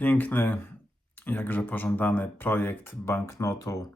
Piękny, jakże pożądany projekt banknotu,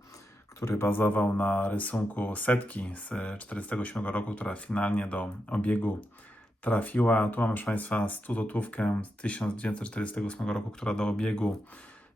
który bazował na rysunku setki z 1947 roku, która finalnie do obiegu trafiła. Tu mamy, proszę Państwa, 100 złotówkę z 1948 roku, która do obiegu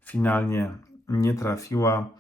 finalnie nie trafiła.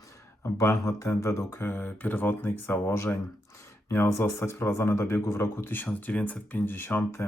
Banknot ten według e, pierwotnych założeń miał zostać wprowadzony do obiegu w roku 1950,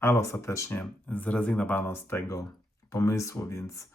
ale ostatecznie zrezygnowano z tego pomysłu, więc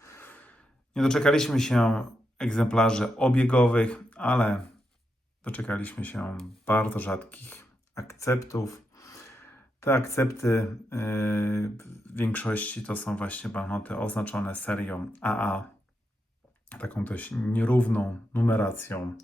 nie doczekaliśmy się egzemplarzy obiegowych, ale doczekaliśmy się bardzo rzadkich akceptów. Te akcepty yy, w większości to są właśnie banknoty oznaczone serią AA, taką dość nierówną numeracją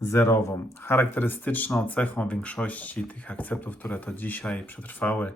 zerową. Charakterystyczną cechą większości tych akceptów, które to dzisiaj przetrwały,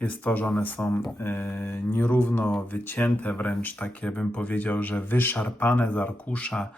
jest to, że one są e, nierówno wycięte, wręcz takie bym powiedział, że wyszarpane z arkusza.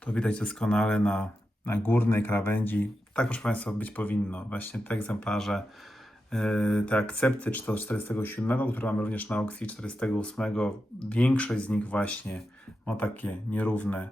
To widać doskonale na, na górnej krawędzi. Tak, proszę Państwa, być powinno. Właśnie te egzemplarze, e, te akcepty, czy to z 47, które mamy również na aukcji 48, większość z nich właśnie ma takie nierówne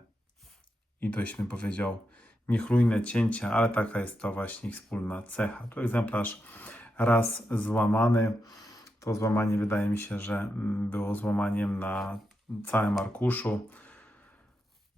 i dość bym powiedział niechlujne cięcia, ale taka jest to właśnie ich wspólna cecha. Tu egzemplarz raz złamany. To złamanie wydaje mi się, że mm, było złamaniem na całym arkuszu.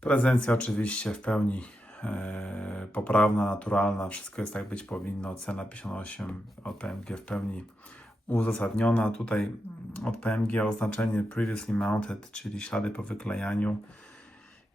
Prezencja oczywiście w pełni e, poprawna, naturalna, wszystko jest tak być powinno. Cena 58 od PMG w pełni uzasadniona. Tutaj od PMG oznaczenie previously mounted, czyli ślady po wyklejaniu.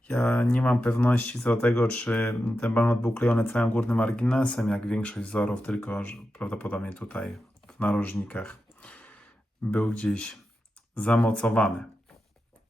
Ja nie mam pewności co do tego, czy ten banknot był klejony całym górnym marginesem, jak większość wzorów, tylko prawdopodobnie tutaj w narożnikach był gdzieś zamocowany.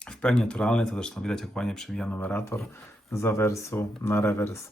W pełni naturalny, to zresztą widać, jak ładnie przewija numerator z awersu na rewers.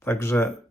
Także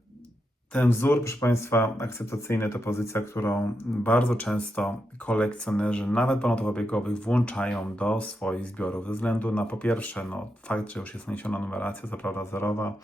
ten wzór, proszę Państwa, akceptacyjny to pozycja, którą bardzo często kolekcjonerzy, nawet banknotów obiegowych, włączają do swoich zbiorów ze względu na po pierwsze no, fakt, że już jest naniesiona numeracja, co prawda zerowa,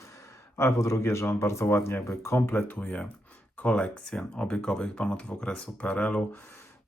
ale po drugie, że on bardzo ładnie jakby kompletuje kolekcję obiegowych banknotów okresu PRL-u.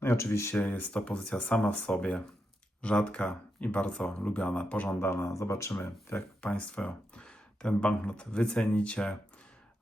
No i oczywiście jest to pozycja sama w sobie rzadka i bardzo lubiana, pożądana. Zobaczymy, jak Państwo ten banknot wycenicie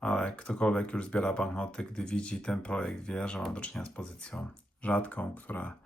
ale ktokolwiek już zbiera banknoty, gdy widzi ten projekt, wie, że mam do czynienia z pozycją rzadką, która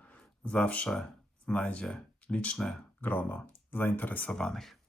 zawsze znajdzie liczne grono zainteresowanych.